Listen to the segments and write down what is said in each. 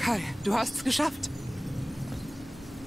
Ulukai, du hast es geschafft.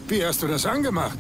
Wie hast du das angemacht?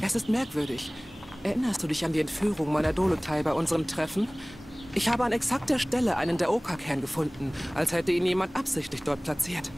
Es ist merkwürdig. Erinnerst du dich an die Entführung meiner Dolotai bei unserem Treffen? Ich habe an exakter Stelle einen der Oka-Kern gefunden, als hätte ihn jemand absichtlich dort platziert.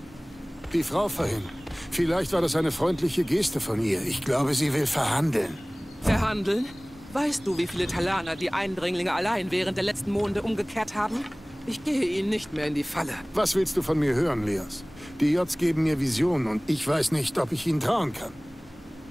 Die Frau vorhin. Vielleicht war das eine freundliche Geste von ihr. Ich glaube, sie will verhandeln. Verhandeln? Weißt du, wie viele Talaner die Eindringlinge allein während der letzten Monde umgekehrt haben? Ich gehe ihnen nicht mehr in die Falle. Was willst du von mir hören, Leas? Die Jots geben mir Visionen und ich weiß nicht, ob ich ihnen trauen kann.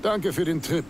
Danke für den Trip.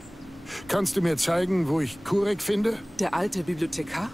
Kannst du mir zeigen, wo ich Kurek finde? Der alte Bibliothekar?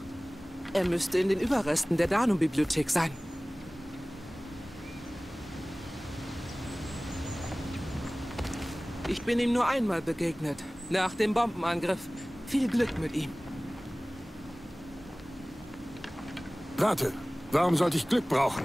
Er müsste in den Überresten der Danum-Bibliothek sein. Ich bin ihm nur einmal begegnet, nach dem Bombenangriff. Viel Glück mit ihm. Warte, warum sollte ich Glück brauchen?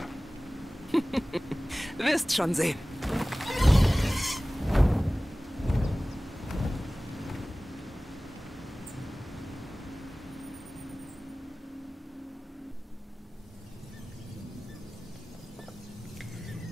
Wirst schon sehen.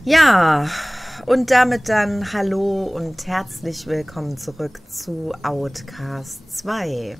Ja, und damit dann hallo und herzlich willkommen zurück zu Outcast 2.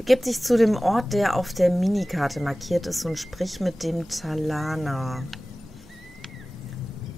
Begib dich zu dem Ort, der auf der Minikarte markiert ist und sprich mit dem Talana.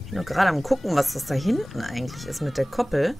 Ich bin nur gerade am gucken, was das da hinten eigentlich ist mit der Koppel.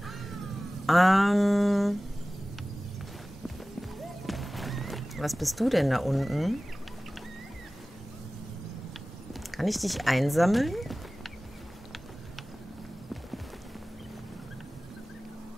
Ähm... Was bist du denn da unten? Kann ich dich einsammeln?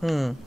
Hm.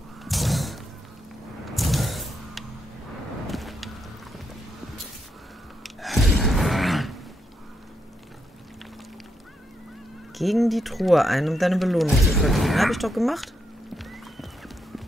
Gegen die Truhe ein, um deine Belohnung zu verdienen. Habe ich doch gemacht.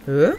Hä?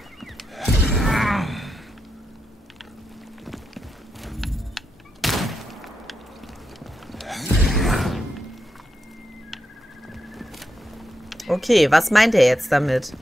Okay, was meint er jetzt damit?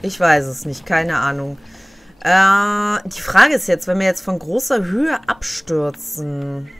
Ich weiß es nicht, keine Ahnung. Äh, die Frage ist jetzt, wenn wir jetzt von großer Höhe abstürzen.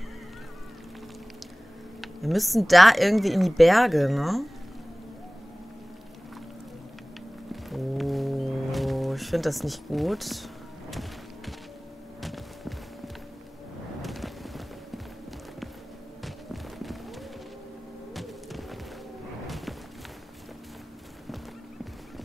Wir müssen da irgendwie in die Berge, ne? Oh, ich finde das nicht gut.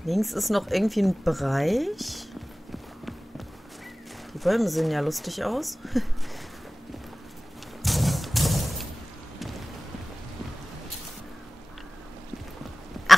Links ist noch irgendwie ein Bereich. Die Bäume sehen ja lustig aus.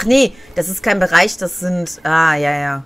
nee, das ist kein Bereich, das sind... Ah, ja, ja.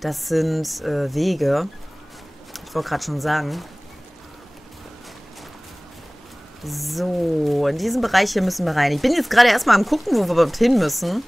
Das sind äh, Wege. Ich wollte gerade schon sagen. So, in diesem Bereich hier müssen wir rein. Ich bin jetzt gerade erstmal am gucken, wo wir überhaupt hin müssen.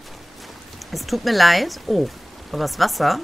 Es tut mir leid. Oh, aber das Wasser.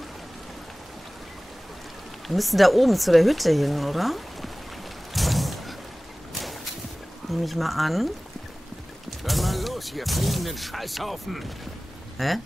Wir müssen da oben zu der Hütte hin, oder? Nehme ich mal an. Dann mal los, hier fliegenden Scheißhaufen. Hä?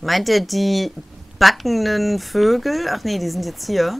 Meint er die backenden Vögel? Ach nee, die sind jetzt hier.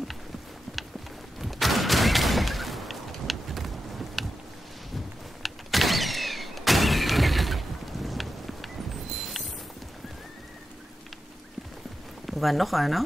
Wo war noch einer?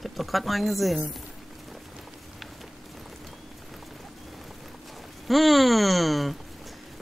Ich habe doch gerade noch einen gesehen. Hm.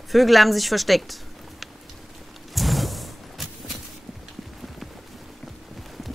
Vögel haben sich versteckt.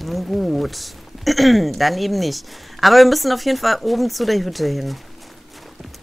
Nun gut. Dann eben nicht. Aber wir müssen auf jeden Fall oben zu der Hütte hin.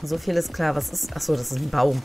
So viel ist klar. Was ist... Achso, das ist ein Baum.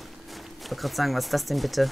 Ich wollte gerade sagen, was ist das denn bitte?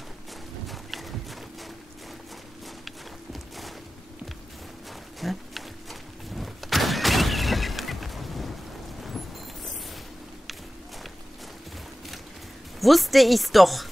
Wusste ich's doch,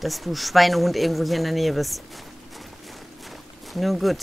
dass du Schweinehund irgendwo hier in der Nähe bist. Nun gut.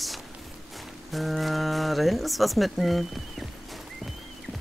Äh, da hinten ist was mit einem...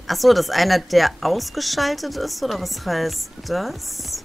Achso, das ist einer, der ausgeschaltet ist? Oder was heißt das?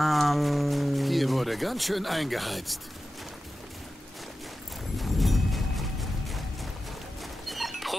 Ähm... Hier wurde ganz schön eingeheizt.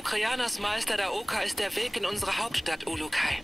Prokrianas Meister Daoka ist der Weg in unsere Hauptstadt, Ulukai.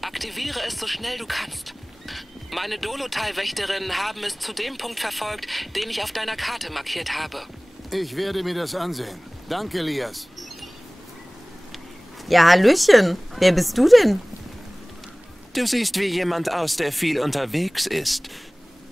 Aktiviere es so schnell du kannst. Meine Dolotai-Wächterinnen haben es zu dem Punkt verfolgt, den ich auf deiner Karte markiert habe. Ich werde mir das ansehen. Danke, Lias. Ja, Hallöchen. Wer bist du denn? Du siehst wie jemand aus, der viel unterwegs ist.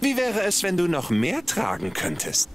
Wie wäre es, wenn du noch mehr tragen könntest?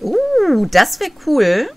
Uh, das wäre cool.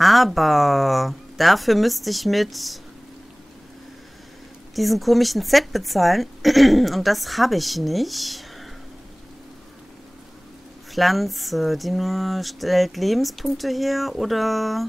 Aber dafür müsste ich mit diesen komischen Set bezahlen. Und das habe ich nicht. Pflanze, die nur stellt Lebenspunkte her oder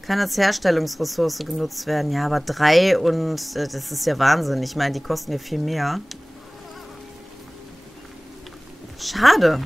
kann als Herstellungsressource genutzt werden. Ja, aber drei und äh, das ist ja Wahnsinn. Ich meine, die kosten ja viel mehr. Schade.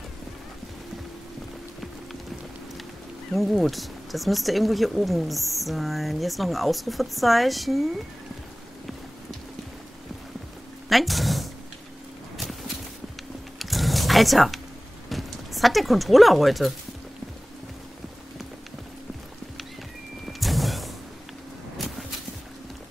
Nun gut. Das müsste irgendwo hier oben sein. Hier ist noch ein Ausrufezeichen. Nein. Alter. Was hat der Controller heute?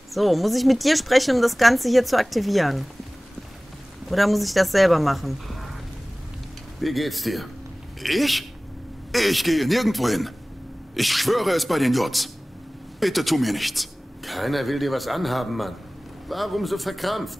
So, muss ich mit dir sprechen, um das Ganze hier zu aktivieren? Oder muss ich das selber machen? Wie geht's dir? Ich? Ich gehe nirgendwo hin. Ich schwöre es bei den Jots. Bitte tu mir nichts. Keiner will dir was anhaben, Mann. Warum so verkrampft?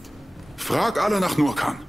Frag alle nach Nurkan.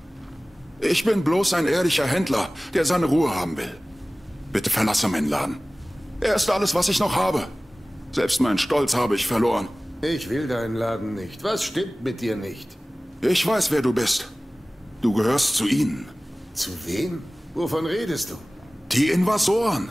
Ich bin bloß ein ehrlicher Händler, der seine Ruhe haben will. Bitte verlasse meinen Laden. Er ist alles, was ich noch habe. Selbst meinen Stolz habe ich verloren. Ich will deinen Laden nicht. Was stimmt mit dir nicht? Ich weiß, wer du bist. Du gehörst zu ihnen. Zu wem? Wovon redest du? Die Invasoren.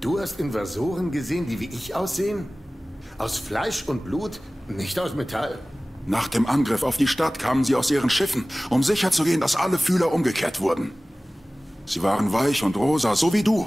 Du hast Invasoren gesehen, die wie ich aussehen? Aus Fleisch und Blut, nicht aus Metall? Nach dem Angriff auf die Stadt kamen sie aus ihren Schiffen, um sicherzugehen, dass alle Fühler umgekehrt wurden. Sie waren weich und rosa, so wie du.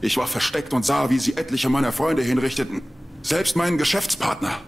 Ich war versteckt und sah, wie sie etliche meiner Freunde hinrichteten. Selbst meinen Geschäftspartner.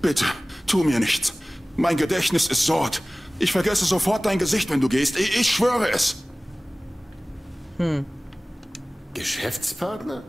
Bitte, tu mir nichts. Mein Gedächtnis ist Sort. Ich vergesse sofort dein Gesicht, wenn du gehst. Ich, ich schwöre es. Hm. Geschäftspartner?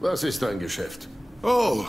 Was ist dein Geschäft? Oh.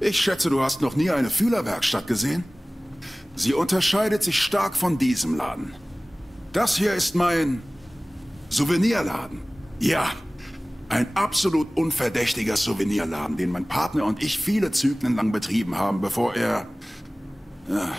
Ich schätze, du hast noch nie eine Fühlerwerkstatt gesehen? Sie unterscheidet sich stark von diesem Laden. Das hier ist mein Souvenirladen. Ja, ein absolut unverdächtiger Souvenirladen, den mein Partner und ich viele Zyklen lang betrieben haben, bevor er... Ja,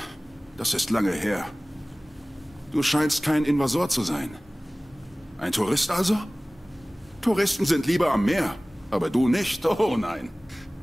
das ist lange her. Du scheinst kein Invasor zu sein. Ein Tourist also? Touristen sind lieber am Meer, aber du nicht. Oh nein.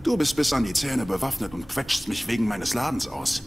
Du bist bis an die Zähne bewaffnet und quetschst mich wegen meines Ladens aus.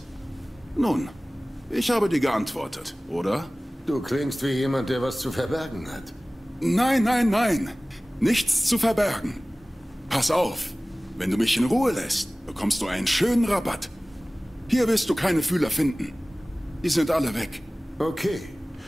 Nun, ich habe dir geantwortet, oder? Du klingst wie jemand, der was zu verbergen hat. Nein, nein, nein. Nichts zu verbergen. Pass auf. Wenn du mich in Ruhe lässt, bekommst du einen schönen Rabatt. Hier wirst du keine Fühler finden. Die sind alle weg. Okay.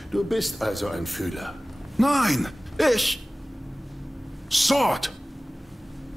Du bist also ein Fühler. Nein, ich... Sword!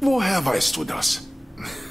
Woher weißt du das?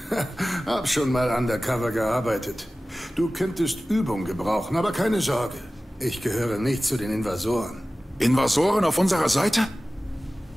Hab schon mal undercover gearbeitet. Du könntest Übung gebrauchen, aber keine Sorge. Ich gehöre nicht zu den Invasoren. Invasoren auf unserer Seite?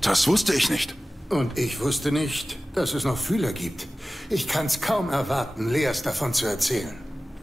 Das wusste ich nicht. Und ich wusste nicht, dass es noch Fühler gibt. Ich kann's kaum erwarten, Leas davon zu erzählen.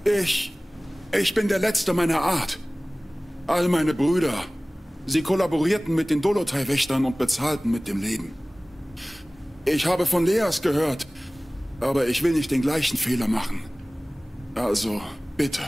Ich... Ich bin der Letzte meiner Art. All meine Brüder, sie kollaborierten mit den Dolotai-Wächtern und bezahlten mit dem Leben. Ich habe von Leas gehört, aber ich will nicht den gleichen Fehler machen. Also, bitte.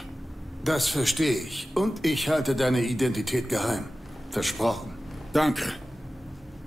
Das verstehe ich. Und ich halte deine Identität geheim. Versprochen. Danke.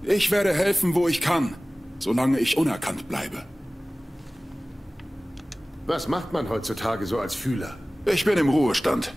Ich werde helfen, wo ich kann, solange ich unerkannt bleibe. Was macht man heutzutage so als Fühler? Ich bin im Ruhestand.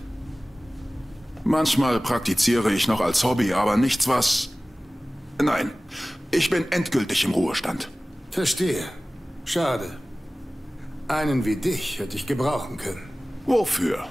Manchmal praktiziere ich noch als Hobby, aber nichts was... Nein, ich bin endgültig im Ruhestand. Verstehe. Schade. Einen wie dich hätte ich gebrauchen können. Wofür?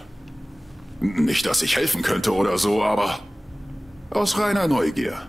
Nicht, dass ich helfen könnte oder so, aber... Aus reiner Neugier.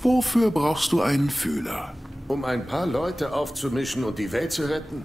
Wofür brauchst du einen Fühler? Um ein paar Leute aufzumischen und die Welt zu retten?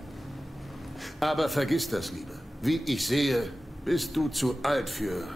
Aber vergiss das, Liebe. Wie ich sehe, bist du zu alt für...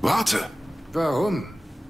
Warte! Warum?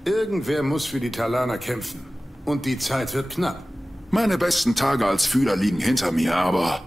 Irgendwer muss für die Talaner kämpfen. Und die Zeit wird knapp. Meine besten Tage als Fühler liegen hinter mir, aber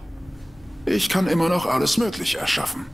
ich kann immer noch alles Mögliche erschaffen.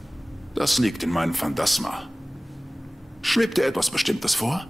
Das liegt in meinem Phantasma. Schwebt dir etwas Bestimmtes vor?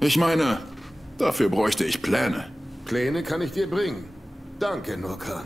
Ich meine, dafür bräuchte ich Pläne. Pläne kann ich dir bringen. Danke, Nurkan.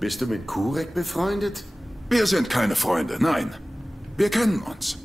Bist du mit Kurek befreundet? Wir sind keine Freunde, nein. Wir kennen uns.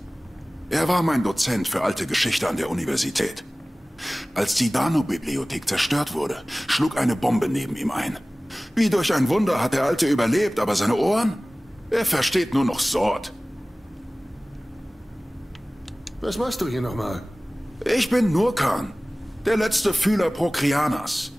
Er war mein Dozent für alte Geschichte an der Universität. Als die Dano-Bibliothek zerstört wurde, schlug eine Bombe neben ihm ein. Wie durch ein Wunder hat der Alte überlebt, aber seine Ohren? Er versteht nur noch Sort. Was machst du hier nochmal? Ich bin Nurkan, der letzte Fühler Prokrianas.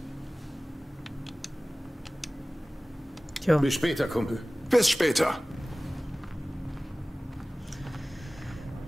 Tja. Bis später, Kumpel. Bis später.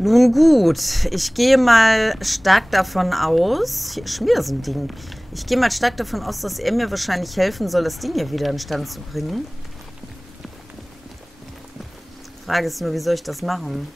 Nun gut, ich gehe mal stark davon aus. Hier schon wieder so ein Ding. Ich gehe mal stark davon aus, dass er mir wahrscheinlich helfen soll, das Ding hier wieder in Stand zu bringen. Frage ist nur, wie soll ich das machen?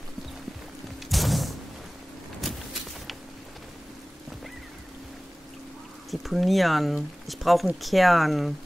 Deponieren. Ich brauche einen Kern.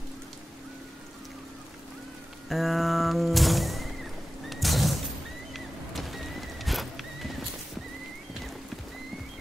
Ähm.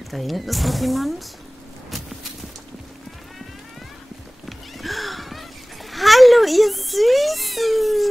Da hinten ist noch jemand. Hallo, ihr Süßen!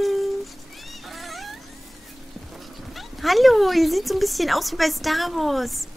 Hallo, ihr seht so ein bisschen aus wie bei Star Wars.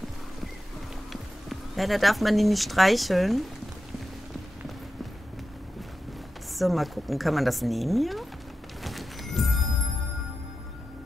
Leider darf man die nicht streicheln. So, mal gucken. Kann man das nehmen hier?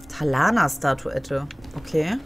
Talana-Statuette. Okay.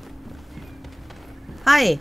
Hi.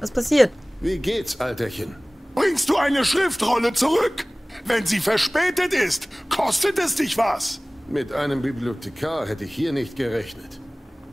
Was passiert? Wie geht's, Alterchen? Bringst du eine Schriftrolle zurück? Wenn sie verspätet ist, kostet es dich was? Mit einem Bibliothekar hätte ich hier nicht gerechnet.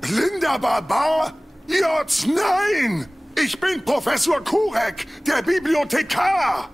Blinder Barbar? Jots, nein! Ich bin Professor Kurek, der Bibliothekar!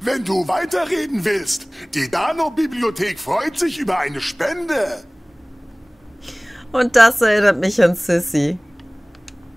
Wenn du weiterreden willst, die Dano-Bibliothek freut sich über eine Spende. Und das erinnert mich an Sissy.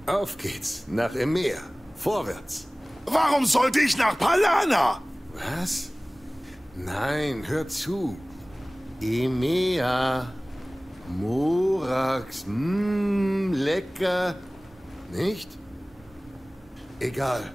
Auf geht's, nach Emir. Vorwärts. Warum sollte ich nach Palana? Was? Nein, hör zu. Emea. Morax. Mmm, lecker. Nicht? Egal.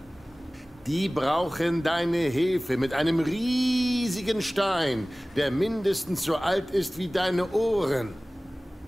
Die brauchen deine Hilfe mit einem riesigen Stein, der mindestens so alt ist wie deine Ohren.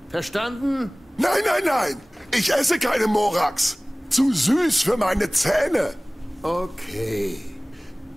Verstanden? Nein, nein, nein! Ich esse keine Morax. Zu süß für meine Zähne. Okay.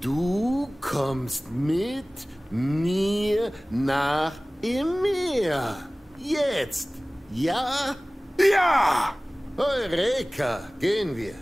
Du kommst mit mir nach Emir. Jetzt. Ja? Ja! Eureka, gehen wir.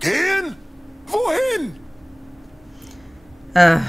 Gehen? Wohin? Äh,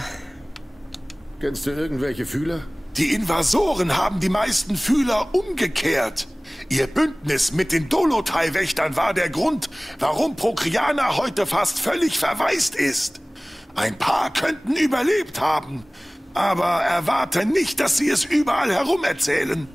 Kennst du irgendwelche Fühler? Die Invasoren haben die meisten Fühler umgekehrt. Ihr Bündnis mit den Dolotai-Wächtern war der Grund, warum Prokriana heute fast völlig verwaist ist. Ein paar könnten überlebt haben, aber erwarte nicht, dass sie es überall herum erzählen.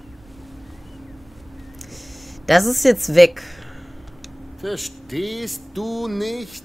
das ist jetzt weg. Verstehst du nicht?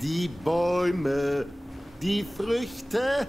Die Bäume, die Früchte.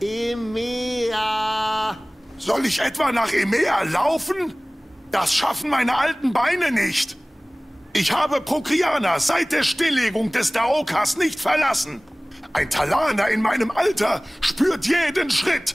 Emea. Soll ich etwa nach Emea laufen? Das schaffen meine alten Beine nicht. Ich habe Prokriana seit der Stilllegung des Daokas nicht verlassen. Ein Talaner in meinem Alter spürt jeden Schritt.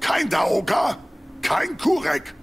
Kein Daoka, kein Kurek.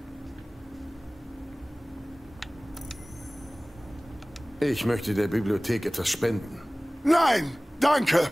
Ich möchte der Bibliothek etwas spenden. Nein, danke.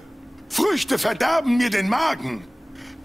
Früchte verderben mir den Magen.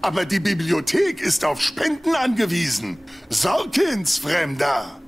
Aber die Bibliothek ist auf Spenden angewiesen. Sorkins, Fremder.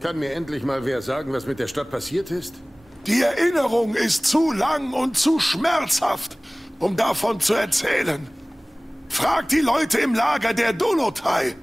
Kann mir endlich mal wer sagen, was mit der Stadt passiert ist? Die Erinnerung ist zu lang und zu schmerzhaft, um davon zu erzählen. Frag die Leute im Lager der Dolotai.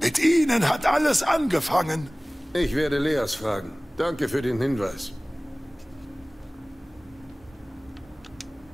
Mit ihnen hat alles angefangen. Ich werde Leas fragen. Danke für den Hinweis.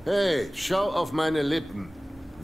Hey, schau auf meine Lippen.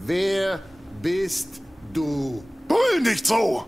Wer bist du? Brüll nicht so!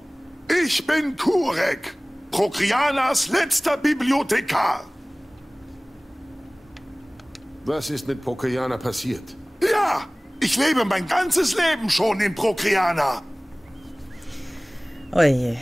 Ich bin Kurek, Prokrianas letzter Bibliothekar. Was ist mit Prokriana passiert? Ja, ich lebe mein ganzes Leben schon in Prokriana. Oje.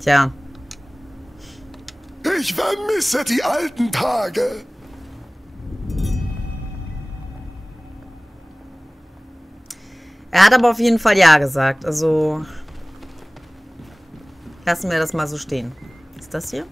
Tja. Ich vermisse die alten Tage. Er hat aber auf jeden Fall Ja gesagt. Also lassen wir das mal so stehen. Ist das hier?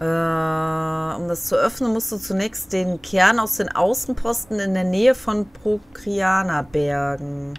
Äh, um das zu öffnen, musst du zunächst den Kern aus den Außenposten in der Nähe von Prokriana bergen.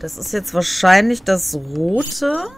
Das ist jetzt wahrscheinlich das rote.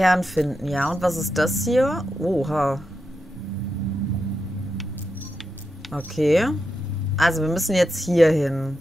Kern finden, ja. Und was ist das hier? Oha. Okay. Also wir müssen jetzt hier hin.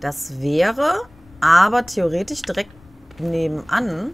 Das wäre aber theoretisch direkt nebenan.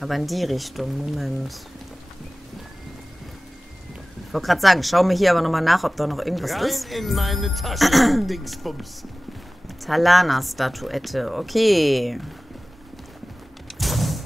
Aber in die Richtung. Moment. Ich wollte gerade sagen, schau mir hier aber nochmal nach, ob da noch irgendwas Rein ist. in meine Tasche, Dingsbums. Talana-Statuette. Okay.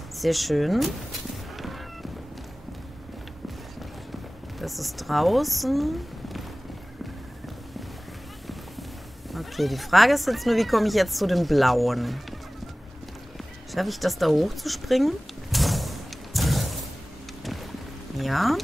Sehr schön. Das ist draußen. Okay, die Frage ist jetzt nur, wie komme ich jetzt zu dem Blauen? Schaffe ich das da hoch zu springen? Ja.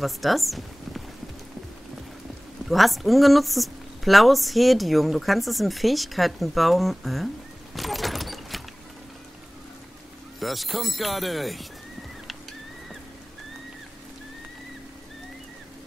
Was ist das? Du hast ungenutztes blaues Hedium. Du kannst es im Fähigkeitenbaum... Äh? Das kommt gerade recht.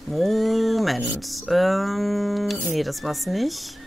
Moment. Ähm, nee, das war's nicht.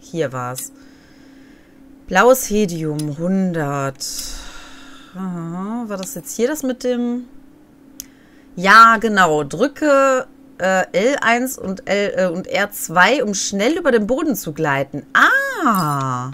Hier war's. Blaues Hedium, 100. Aha, war das jetzt hier das mit dem... Ja, genau. Drücke äh, L1 und, L, äh, und R2, um schnell über den Boden zu gleiten. Ah!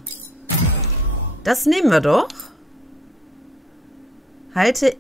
Das nehmen wir doch. Halte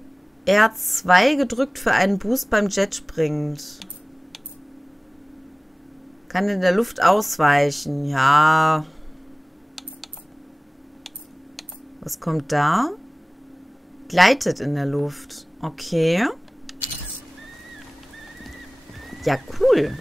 R2 gedrückt für einen Boost beim Jetspringend. Kann in der Luft ausweichen. Ja. Was kommt da? Gleitet in der Luft. Okay. Ja, cool.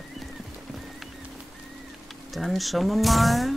Dann schauen wir mal.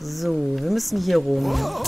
So, wir müssen hier rum. Oh,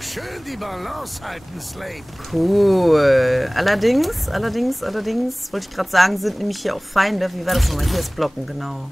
schön die Balance halten, Slave. Cool. Allerdings, allerdings, allerdings, wollte ich gerade sagen, sind nämlich hier auch Feinde. Wie war das nochmal? Hier ist Blocken, genau.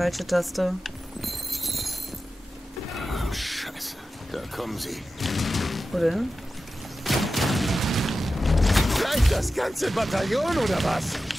Falsche Taste. Oh, Scheiße. Da kommen sie. Wo denn? Gleich das ganze Bataillon oder was?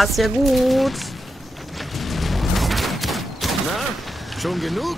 Ja, ist ja gut. Na, schon genug?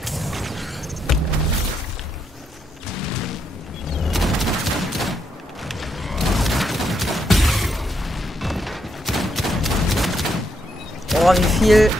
Oh, wie viel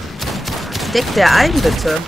steckt der ein, bitte?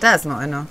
Da ist noch einer.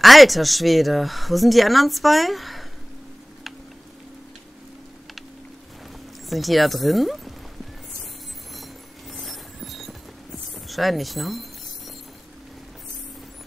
Alter Schwede. Wo sind die anderen zwei? Sind die da drin? Wahrscheinlich, ne?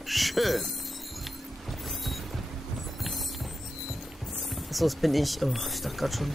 Schön. Achso, das bin ich. Oh, ich dachte gerade schon.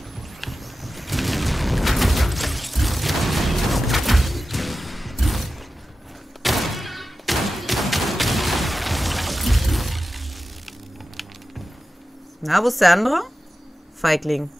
Na, wo ist der andere? Feigling.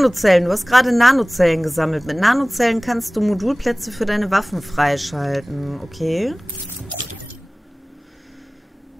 Nanozellen. Du hast gerade Nanozellen gesammelt. Mit Nanozellen kannst du Modulplätze für deine Waffen freischalten. Okay.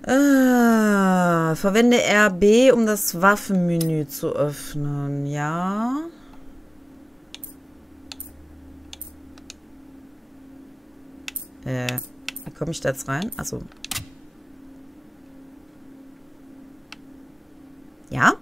Ah, verwende RB, um das Waffenmenü zu öffnen. Ja. Äh, wie komme ich da jetzt rein? Achso. Ja.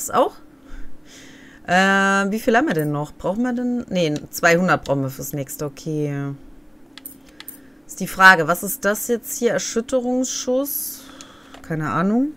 Mach's auch. Äh, wie viel haben wir denn noch? Brauchen wir denn? Ne, 200 brauchen wir fürs nächste. Okay. Ist die Frage, was ist das jetzt hier? Erschütterungsschuss? Keine Ahnung.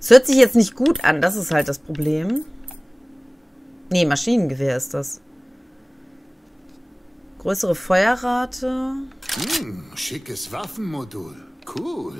Es hört sich jetzt nicht gut an, das ist halt das Problem. Ne, Maschinengewehr ist das. Größere Feuerrate. Hm, schickes Waffenmodul. Cool.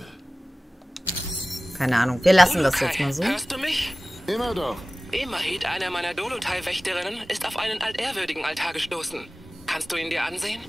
Keine Ahnung, wir lassen das jetzt mal so. Hörst du mich? Immer doch. Emahit, einer meiner Dolotai-Wächterinnen, ist auf einen altehrwürdigen Altar gestoßen. Kannst du ihn dir ansehen?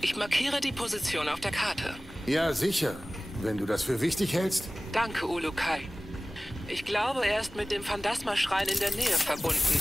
Ich markiere die Position auf der Karte. Ja, sicher. Wenn du das für wichtig hältst. Danke, Ulukai. Ich glaube, er ist mit dem Phantasma-Schrein in der Nähe verbunden.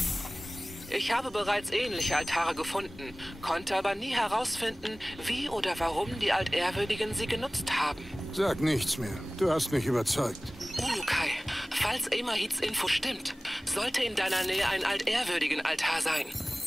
Ich habe bereits ähnliche Altare gefunden, konnte aber nie herausfinden, wie oder warum die Altehrwürdigen sie genutzt haben. Sag nichts mehr. Du hast mich überzeugt. Ulukai, falls Emahits Info stimmt, sollte in deiner Nähe ein altehrwürdigen Altar sein.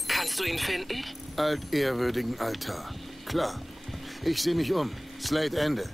Kannst du ihn finden? Altehrwürdigen Altar. Klar. Ich sehe mich um. Slate Ende.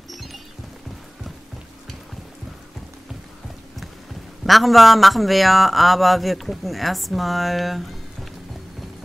Machen wir, machen wir, aber wir gucken erstmal.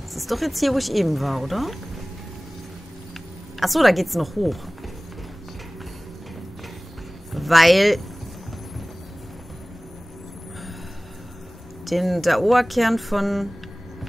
Das ist doch jetzt hier, wo ich eben war, oder? Achso, da geht's noch hoch. Weil den der Oberkern von...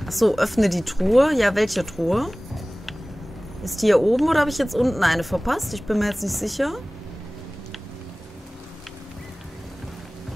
Achso, öffne die Truhe. Ja, welche Truhe? Ist die hier oben oder habe ich jetzt unten eine verpasst? Ich bin mir jetzt nicht sicher.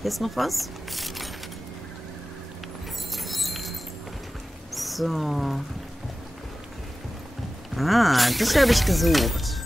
Hier ist noch was. So. Ah, dich habe ich gesucht.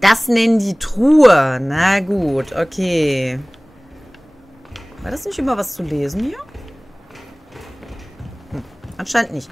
Das nennen die Truhe. Na gut, okay. War das nicht über was zu lesen hier? Hm, anscheinend nicht.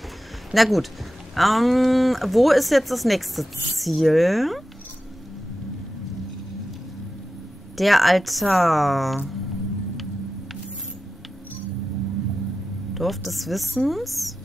Na gut. Ähm, wo ist jetzt das nächste Ziel? Der Altar. Dorf des Wissens.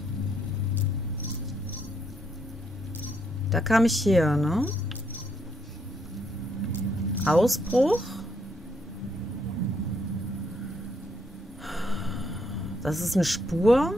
Da kam ich hier, ne? Ausbruch. Das ist eine Spur.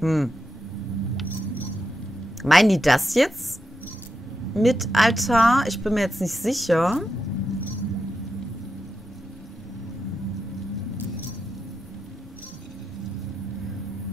Hm. Meinen die das jetzt? Mit Altar? Ich bin mir jetzt nicht sicher.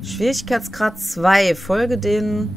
Schwierigkeitsgrad 2. Folge den...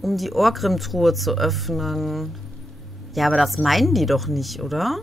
Um die Orgrim-Truhe zu öffnen. Ja, aber das meinen die doch nicht, oder?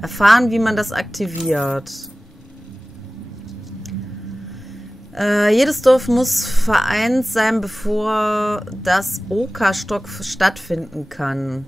Erfahren, wie man das aktiviert. Äh, jedes Dorf muss vereint sein, bevor das Oka-Stock stattfinden kann.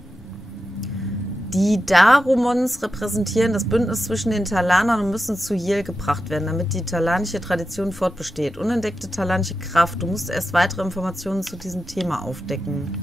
Die Darumons repräsentieren das Bündnis zwischen den Talanern und müssen zu Yel gebracht werden, damit die talanische Tradition fortbesteht. Unentdeckte talanische Kraft. Du musst erst weitere Informationen zu diesem Thema aufdecken.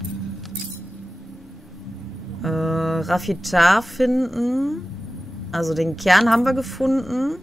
Äh, Rafitar finden. Also den Kern haben wir gefunden.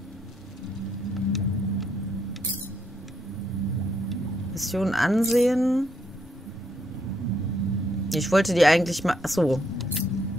Mission ansehen. Ich wollte die eigentlich mal... Achso.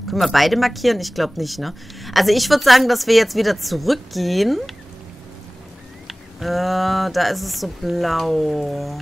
Können wir beide markieren? Ich glaube nicht, ne? Also ich würde sagen, dass wir jetzt wieder zurückgehen. Äh, da ist es so blau.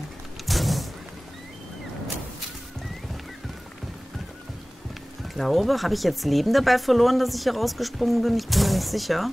Glaube, habe ich jetzt Leben dabei verloren, dass ich hier rausgesprungen bin? Ich bin mir nicht sicher.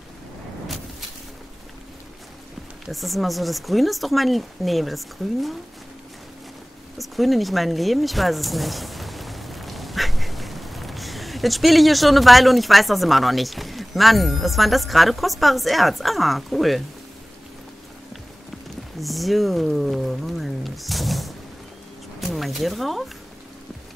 Das ist immer so, das Grüne ist doch mein... Nee, das Grüne... Das Grüne nicht mein Leben? Ich weiß es nicht. Jetzt spiele ich hier schon eine Weile und ich weiß das immer noch nicht. Mann, was war denn das gerade? Kostbares Erz. Ah, cool. So, Moment. Springen wir mal hier drauf.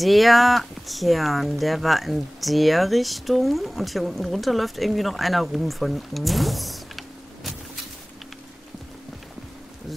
Der Kern, der war in der Richtung. Und hier unten drunter läuft irgendwie noch einer rum von uns.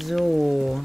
So.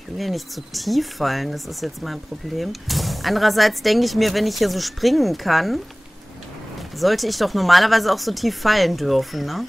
Ich will hier nicht zu tief fallen, das ist jetzt mein Problem. Andererseits denke ich mir, wenn ich hier so springen kann, sollte ich doch normalerweise auch so tief fallen dürfen, ne?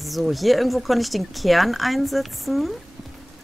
So, hier irgendwo konnte ich den Kern einsetzen.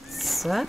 Zack.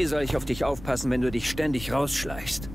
Wie soll ich auf dich aufpassen, wenn du dich ständig rausschleichst?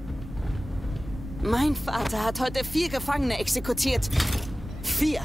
Mein Vater hat heute vier Gefangene exekutiert. Vier.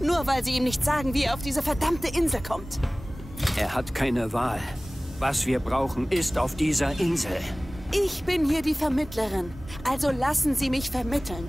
Nur weil sie ihm nicht sagen, wie er auf diese verdammte Insel kommt. Er hat keine Wahl. Was wir brauchen, ist auf dieser Insel. Ich bin hier die Vermittlerin. Also lassen Sie mich vermitteln.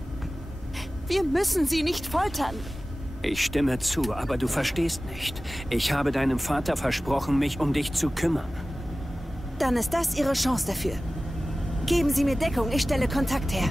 Wir müssen sie nicht foltern. Ich stimme zu, aber du verstehst nicht. Ich habe deinem Vater versprochen, mich um dich zu kümmern. Dann ist das Ihre Chance dafür. Geben Sie mir Deckung, ich stelle Kontakt her.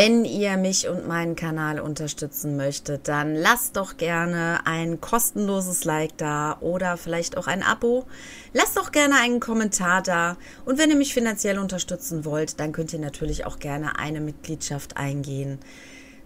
Wenn ihr mich und meinen Kanal unterstützen möchtet, dann lasst doch gerne ein kostenloses Like da oder vielleicht auch ein Abo. Lasst doch gerne einen Kommentar da. Und wenn ihr mich finanziell unterstützen wollt, dann könnt ihr natürlich auch gerne eine Mitgliedschaft eingehen.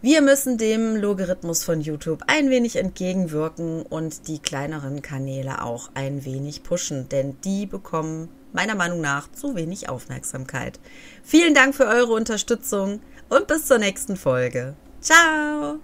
Wir müssen dem Logarithmus von YouTube ein wenig entgegenwirken und die kleineren Kanäle auch ein wenig pushen, denn die bekommen meiner Meinung nach zu wenig Aufmerksamkeit. Vielen Dank für eure Unterstützung und bis zur nächsten Folge. Ciao!